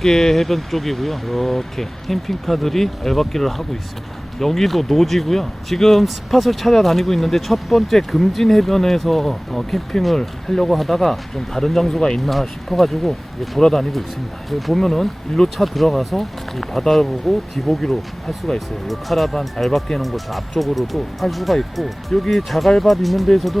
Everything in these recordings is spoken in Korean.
옥계 해변 쪽이고요. 이렇게 캠핑카들이 알박기를 하고 있습니다. 여기도 노지고요. 지금 스팟을 찾아다니고 있는데 첫 번째 금진 해변에서 어, 캠핑을 하려고 하다가 좀 다른 장소가 있나 싶어가지고 돌아다니고 있습니다. 여기 보면은 일로 차 들어가서 이 바다를 보고 뒤보기로 할 수가 있어요. 이 카라반 알박기 해놓은 곳 앞쪽으로도 할 수가 있고 여기 자갈밭 있는 데에서도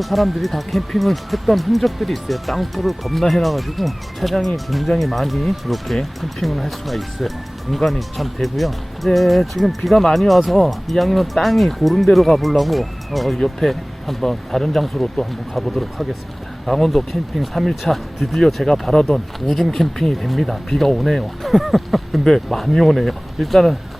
사람들이 다 캠핑을 했던 흔적들이 있어요. 땅굴을 겁나 해놔가지고 차량이 굉장히 많이 이렇게 캠핑을 할 수가 있어요. 공간이 참 되고요. 이제 지금 비가 많이 와서 이왕이면 땅이 고른 데로 가보려고 어, 옆에 한번 다른 장소로 또 한번 가보도록 하겠습니다. 강원도 캠핑 3일차 드디어 제가 바라던 우중 캠핑이 됩니다. 비가 오네요. 근데 많이 오네요. 일단은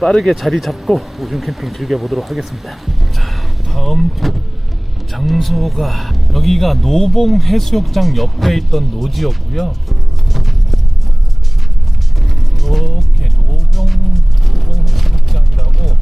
빠르게 자리 잡고 우중 캠핑 즐겨보도록 하겠습니다. 자, 다음 장소가 여기가 노봉 해수욕장 옆에 있던 노지였고요. 이렇게 노봉 노봉 해수욕장이라고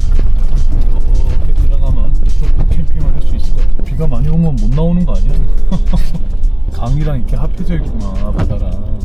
이렇게 들어가면 이쪽 캠핑을 할 수 있을 것 같아요. 비가 많이 오면 못 나오는 거 아니야? 강이랑 이렇게 합해져 있구나 바다랑.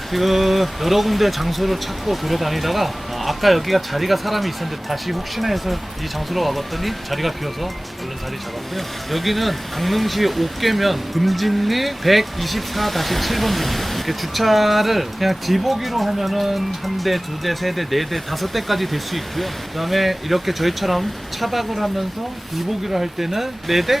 지금 여러 군데 장소를 찾고 돌아다니다가 어, 아까 여기가 자리가 사람이 있었는데 다시 혹시나 해서 이 장소로 와봤더니 자리가 비어서 얼른 자리 잡았고요. 여기는 강릉시 옥계면 금진리 124-7번지입니다. 이렇게 주차를 그냥 뒤보기로 하면은 한 대, 두 대, 세 대, 네 대, 다섯 대까지 될 수 있고요. 그다음에 이렇게 저희처럼 차박을 하면서 뒤보기로 할 때는 네 대,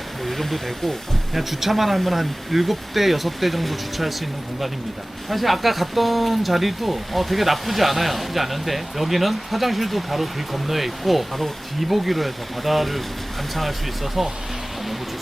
뭐 이 정도 되고 그냥 주차만 하면 한 일곱 대, 여섯 대 정도 주차할 수 있는 공간입니다. 사실 아까 갔던 자리도 어, 되게 나쁘지 않아요. 나쁘지 않은데 여기는 화장실도 바로 길 건너에 있고 바로 뒤보기로 해서 바다를 감상할 수 있어서 너무 좋습니다.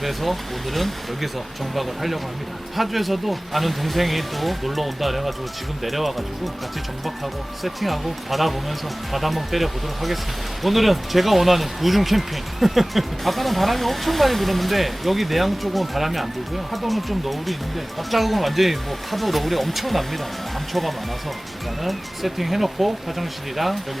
그래서 오늘은 여기서 정박을 하려고 합니다. 파주에서도 아는 동생이 또 놀러 온다 그래가지고 지금 내려와가지고 같이 정박하고 세팅하고 바다 보면서 바다 한번 때려보도록 하겠습니다. 오늘은 제가 원하는 우중 캠핑. 아까는 바람이 엄청 많이 불었는데 여기 내양 쪽은 바람이 안 불고요. 파도는 좀 너울이 있는데 앞자국은 완전히 뭐 파도 너울이 엄청 납니다. 암초가 많아서 일단은 세팅 해놓고 화장실이랑 여기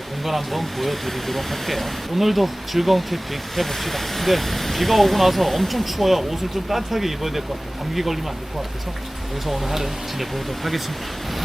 공간 한번 보여드리도록 할게요. 오늘도 즐거운 캠핑 해봅시다. 근데 비가 오고 나서 엄청 추워요. 옷을 좀 따뜻하게 입어야 될 것 같아요. 감기 걸리면 안 될 것 같아서 여기서 오늘 하루 지내보도록 하겠습니다.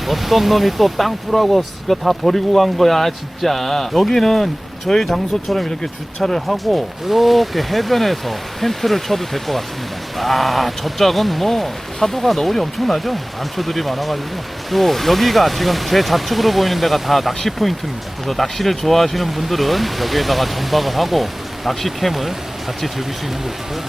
어떤 놈이 또 땅굴하고 이거 다 버리고 간 거야 진짜. 여기는 저희 장소처럼 이렇게 주차를 하고 이렇게 해변에서 텐트를 쳐도 될 것 같습니다. 아, 저 짝은 뭐 파도가 너울이 엄청나죠? 암초들이 많아가지고. 또 여기가 지금 제 좌측으로 보이는 데가 다 낚시 포인트입니다. 그래서 낚시를 좋아하시는 분들은 여기에다가 정박을 하고 낚시 캠을 같이 즐길 수 있는 곳이고요.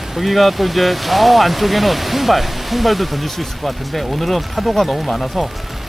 여기가 또 이제 저 안쪽에는 통발, 통발도 던질 수 있을 것 같은데 오늘은 파도가 너무 많아서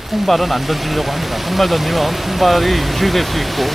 통발은 안 던지려고 합니다. 통발 던지면 통발이 유실될 수 있고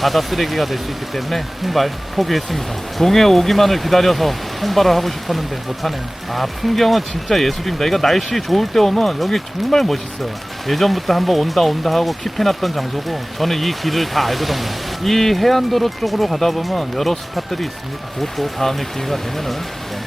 바다 쓰레기가 될 수 있기 때문에 통발 포기했습니다. 동해 오기만을 기다려서 통발을 하고 싶었는데 못하네요. 아 풍경은 진짜 예술입니다. 이거 날씨 좋을 때 오면 여기 정말 멋있어요. 예전부터 한번 온다 온다 하고 킵해놨던 장소고 저는 이 길을 다 알거든요. 이 해안도로 쪽으로 가다 보면 여러 스팟들이 있습니다. 그것도 다음에 기회가 되면은 네,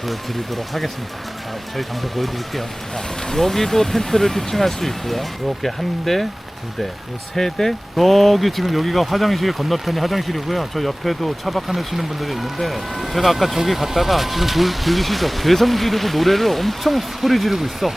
보여드리도록 하겠습니다. 자, 저희 장소 보여드릴게요. 자, 여기도 텐트를 피칭할 수 있고요. 이렇게 한 대, 두 대, 세 대. 여기 지금 여기가 화장실 건너편이 화장실이고요. 저 옆에도 차박하시는 분들이 있는데 제가 아까 저기 갔다가 지금 돌, 들리시죠? 괴성 지르고 노래를 엄청 소리 지르고 있어.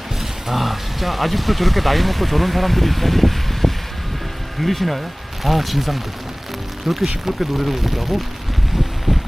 아 진짜 아직도 저렇게 나이 먹고 저런 사람들이 있다니 들리시나요? 아 진상들 저렇게 시끄럽게 노래를 부르더라고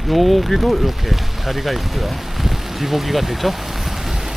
여기도 이렇게 자리가 있고요 뒤보기가 되죠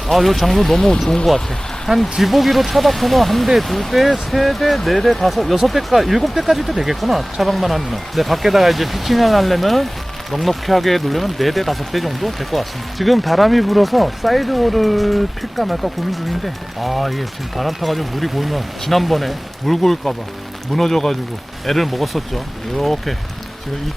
아, 요 장소 너무 좋은 것 같아. 한 뒤보기로 차박하면 한 대, 두 대, 세 대, 네 대, 다섯, 여섯 대까지, 일곱 대까지도 되겠구나. 차박만 하면은. 근데 밖에다가 이제 피칭을 하려면 넉넉하게 놓으려면 네 대, 다섯 대 정도 될 것 같습니다. 지금 바람이 불어서 사이드워를 필까 말까 고민 중인데, 아, 이게 지금 바람 타가지고 물이 고이면 지난번에 물 고일까봐 무너져가지고 애를 먹었었죠. 이렇게 지금 이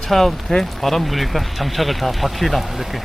차한테 바람 부니까 장착을 다 바퀴랑 이렇게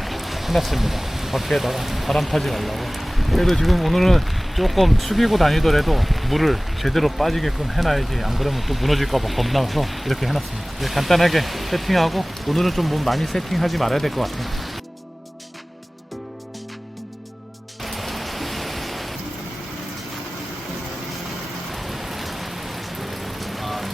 해놨습니다. 밖에다가 바람 타지 말라고. 그래도 지금 오늘은 조금 숙이고 다니더라도 물을 제대로 빠지게끔 해놔야지 안 그러면 또 무너질까봐 겁나서 이렇게 해놨습니다. 이제 간단하게 세팅하고 오늘은 좀뭐 많이 세팅하지 말아야 될 것 같아요.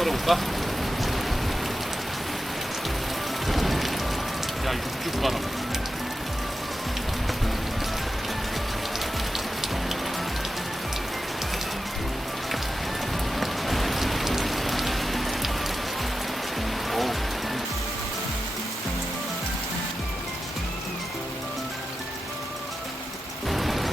썰어볼까?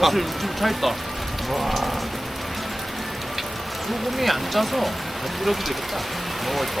확실히 육즙 차있다. 와. 소금이 안 짜서 안 뿌려도 되겠다. 너무 맛있다.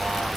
와.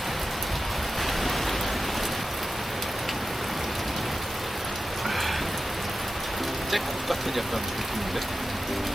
째국 같은 약간 느낌인데?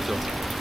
그죠?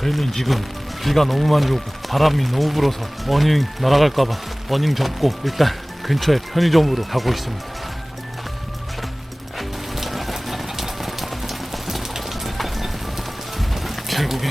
저희는 지금 비가 너무 많이 오고 바람이 너무 불어서 어닝 날아갈까봐 어닝 접고 일단 근처에 편의점으로 가고 있습니다. 결국엔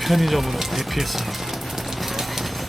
편의점으로 대피했습니다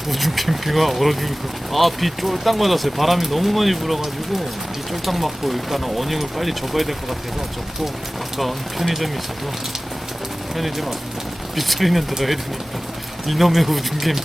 우중 캠핑가 얼어죽고 아비 쫄딱 맞았어요. 바람이 너무 많이 불어가지고 비 쫄딱 맞고 일단은 어닝을 빨리 접어야 될 것 같아서 접고 가까운 편의점이 있어서 편의점 왔습니다. 빗소리는 들어야 되니까. 이놈의 우중 캠핑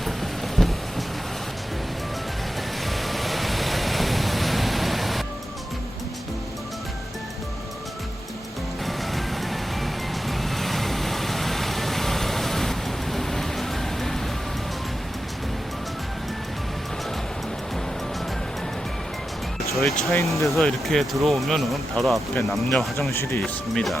저희 차 있는 데서 이렇게 들어오면은 바로 앞에 남녀 화장실이 있습니다.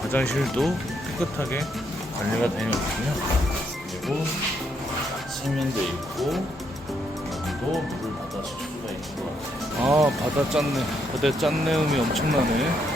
화장실도 깨끗하게 관리가 되어 있고요. 그리고 세면대 있고 여기도 물을 받아 쓸 수가 있는 것 같아요. 아 바다 짠내, 바다 짠내음이 엄청나네.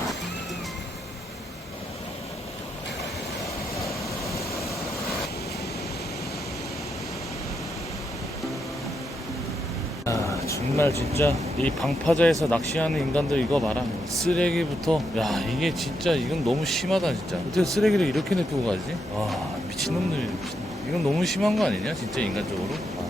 정말 진짜 이 방파제에서 낚시하는 인간들 이거 봐라. 쓰레기부터. 야 이게 진짜 이건 너무 심하다 진짜. 어떻게 쓰레기를 이렇게 내두고 가지? 와 미친놈들이 미친 이건 너무 심한 거 아니냐 진짜 인간적으로? 아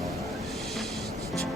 씨, 진짜.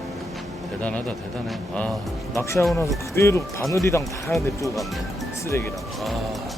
대단하다 대단해. 아 낚시하고 나서 그대로 바늘이랑 다 내쫓고 갔네 쓰레기랑. 아.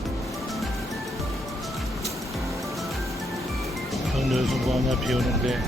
오늘 뭐하냐 비 오는데.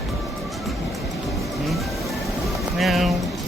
응? 냐옹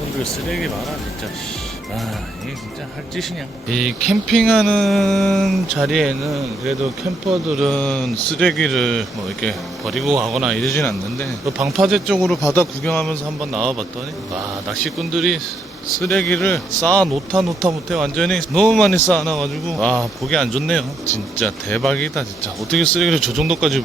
낚시꾼들 쓰레기 많아 진짜. 씨. 아 이게 진짜 할 짓이냐. 이 캠핑하는 자리에는 그래도 캠퍼들은 쓰레기를 뭐 이렇게 버리고 가거나 이러진 않는데 그 방파제 쪽으로 바다 구경하면서 한번 나와봤더니 와 낚시꾼들이 쓰레기를 쌓아 놓다 놓다 못해 완전히 너무 많이 쌓아놔가지고 와 보기 안 좋네요. 진짜 대박이다 진짜. 어떻게 쓰레기를 저 정도까지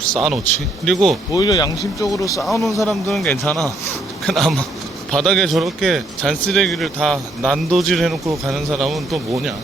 쌓아놓지? 그리고 오히려 양심적으로 쌓아놓은 사람들은 괜찮아. 그나마 바닥에 저렇게 잔쓰레기를 다 난도질 해놓고 가는 사람은 또 뭐냐?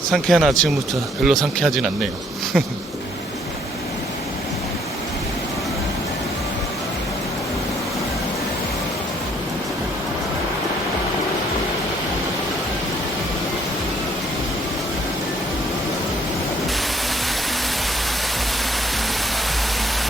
상쾌한 아침부터 별로 상쾌하진 않네요.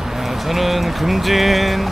어, 저는 금진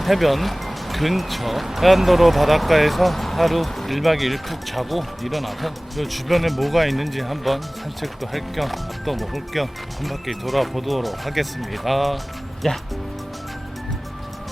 해변 근처 해안도로 바닷가에서 하루 1박 2일 푹 자고 일어나서 그 주변에 뭐가 있는지 한번 산책도 할 겸 밥도 먹을 겸 한 바퀴 돌아보도록 하겠습니다 야!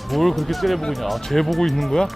뭘 그렇게 째려보고 있냐 아, 쟤 보고 있는 거야?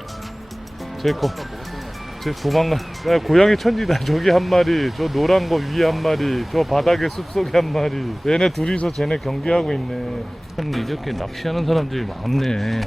쟤 거. 쟤 도망가. 야, 고양이 천지다. 저기 한 마리, 저 노란 거 위에 한 마리, 저 바닥에 숲속에 한 마리. 얘네 둘이서 쟤네 경기하고 있네. 참 이렇게 낚시하는 사람들이 많네.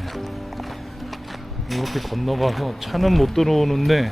이렇게 건너가서 차는 못 들어오는데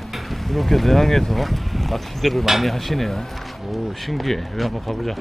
이렇게 내항에서 낚시들을 많이 하시네요. 오 신기해. 여기 한번 가보자.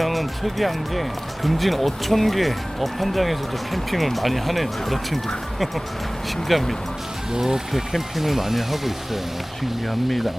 이 금진항은 특이한 게 금진 어촌계 어판장에서도 캠핑을 많이 하네요 여러 팀들. 신기합니다. 이렇게 캠핑을 많이 하고 있어요. 신기합니다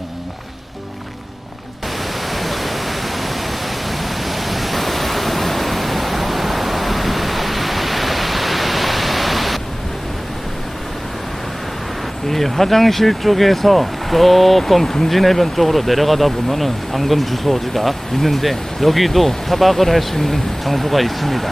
이 화장실 쪽에서 조금 금진해변 쪽으로 내려가다 보면은 방금 주소지가 있는데 여기도 타박을 할 수 있는 장소가 있습니다.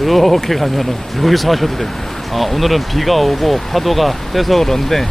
이렇게 가면은 여기서 하셔도 됩니다. 아, 오늘은 비가 오고 파도가 세서 그런데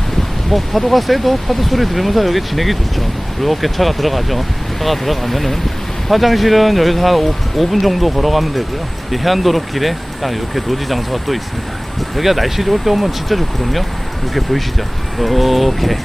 뭐 파도가 세도 파도 소리 들으면서 여기 지내기 좋죠. 이렇게 차가 들어가죠. 차가 들어가면은 화장실은 여기서 한 5, 분 정도 걸어가면 되고요. 이 해안도로 길에 딱 이렇게 노지 장소가 또 있습니다. 여기가 날씨 좋을 때 오면 진짜 좋거든요. 이렇게 보이시죠? 이렇게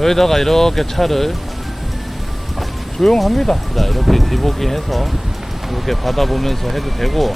여기다가 이렇게 차를 조용합니다. 자, 이렇게 뒤보기 해서 이렇게 바다 보면서 해도 되고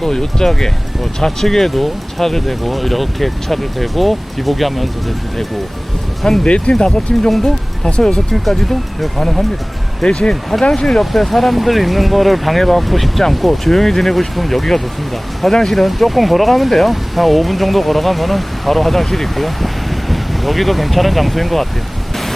또 요짝에 또 좌측에도 차를 대고 이렇게 차를 대고 뒤보기 하면서 해도 되고 한네팀 다섯 팀 정도? 다섯 여섯 팀까지도 여기 가능합니다. 대신 화장실 옆에 사람들 있는 거를 방해받고 싶지 않고 조용히 지내고 싶으면 여기가 좋습니다. 화장실은 조금 걸어가면 돼요. 한 5분 정도 걸어가면은 바로 화장실이 있고요. 여기도 괜찮은 장소인 것 같아요.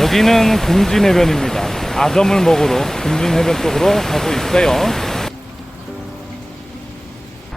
여기는 금진해변입니다. 아점을 먹으러 금진해변 쪽으로 가고 있어요.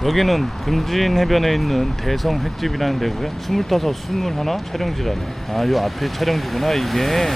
여기는 금진해변에 있는 대성 횟집이라는 데고요. 25, 21 촬영지라네. 아, 요 앞에 촬영지구나, 이게.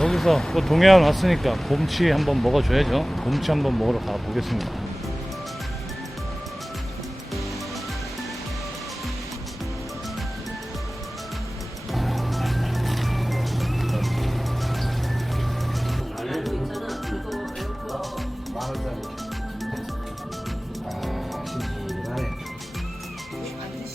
아, 여기서 또 동해안 왔으니까 곰치 한번 먹어줘야죠. 곰치 한번 먹으러 가보겠습니다.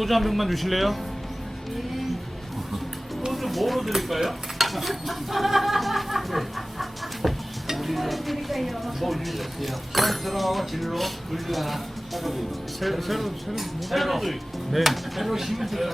소주 한 병만 주실래요? 소주 뭐로 드릴까요? 들어가고 진로 물도 하나 새로 새로 새로 새로도 있고. 네. 새로 심을 때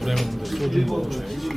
그러면 소주 먹어줘야지.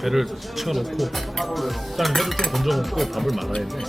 배를 채워놓고 일단 회를 좀 건져 먹고 밥을 말아야 돼.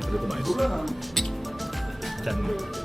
그래도 맛있어. 짠.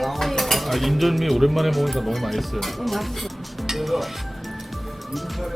아 인절미 오랜만에 먹으니까 너무 맛있어요.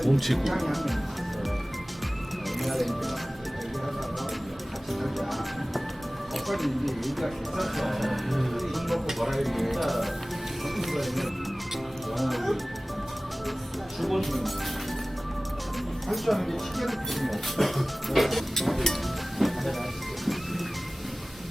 곰치고.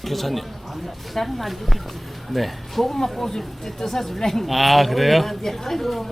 계산님. 다른 거안 주고 네. 고구마 꽃을 떠서 줄래? 아, 그래요?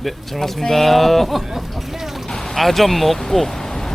네, 잘 먹습니다. 아점 먹고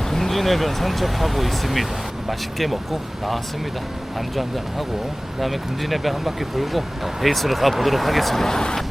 금진해변 산책하고 있습니다. 맛있게 먹고 나왔습니다. 안주 한잔 하고 그다음에 금진해변 한 바퀴 돌고 어, 베이스로 가 보도록 하겠습니다.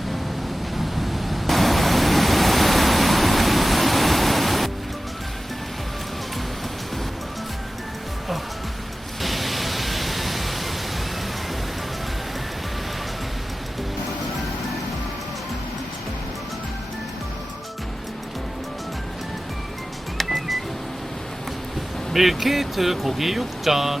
밀키트 고기 육전.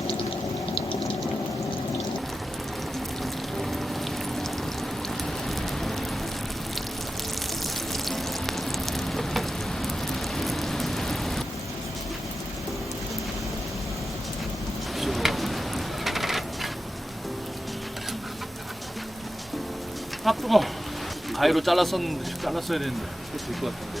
가위로 잘랐었는데 잘랐어야 되는데 될것 같은데.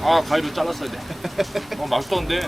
아 가위로 잘랐어야 돼. 어 맛있던데.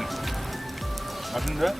맛있는데?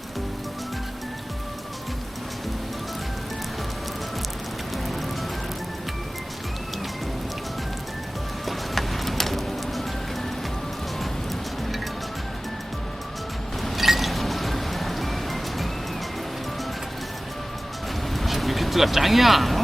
밀키트가 짱이야.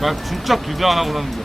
나 진짜 기대 안 하고 그러는데.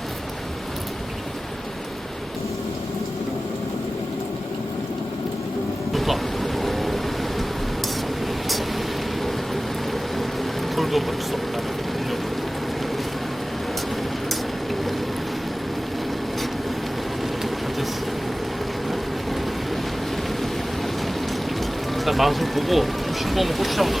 보고 좀 싱거우면 고추장 넣어.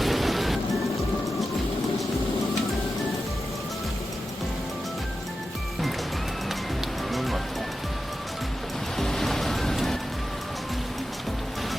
너무 맛있어.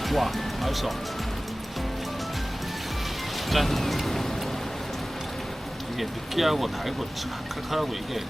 좋아, 맛있어. 짠. 이게 느끼하고 달고 칼칼하고 이게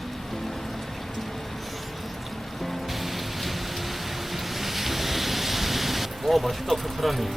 와 맛있다 칼칼하니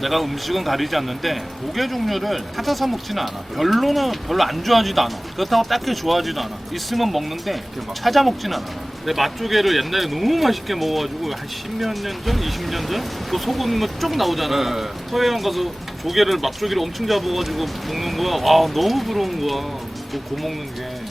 내가 음식은 가리지 않는데 고개 종류를 찾아서 먹지는 않아. 별로는 별로 안 좋아하지도 않아. 그렇다고 딱히 좋아하지도 않아. 있으면 먹는데 찾아 먹지는 않아. 내 맛조개를 옛날에 너무 맛있게 먹어가지고 한 10몇 년 전? 20년 전? 그 소금 쭉 나오잖아. 서해안 가서 조개를 맛조개를 엄청 잡아가지고 먹는 거야. 와 너무 부러운 거야. 그거 먹는 게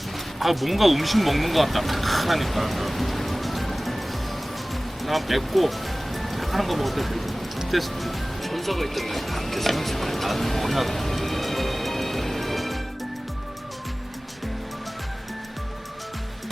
아 뭔가 음식 먹는 거 같다. 칼칼하니까. 나 맵고 칼칼한 거 먹을 때 되게 천사가 있던 나는 뭐냐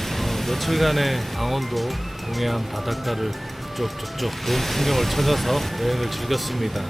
어, 며칠간의 강원도 동해안 바닷가를 쪽쪽쪽 좋은 풍경을 찾아서 여행을 즐겼습니다.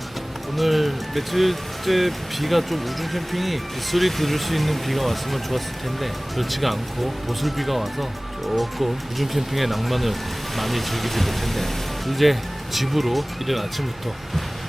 오늘 며칠째 비가 좀 우중 캠핑이 빗소리 들을 수 있는 비가 왔으면 좋았을 텐데 그렇지가 않고 보슬비가 와서 조금 우중 캠핑의 낭만을 많이 즐기지 못했네요. 이제 집으로 이른 아침부터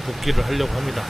복귀를 하려고 합니다.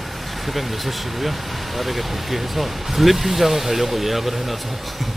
새벽 6시고요. 빠르게 복귀해서 글램핑장을 가려고 예약을 해놔서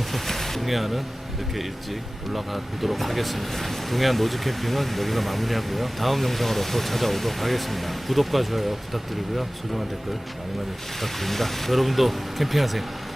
동해안은 이렇게 일찍 올라가 보도록 하겠습니다. 동해안 노지 캠핑은 여기서 마무리하고요. 다음 영상으로 또 찾아오도록 하겠습니다. 구독과 좋아요 부탁드리고요. 소중한 댓글 많이 많이 부탁드립니다. 여러분도 캠핑하세요.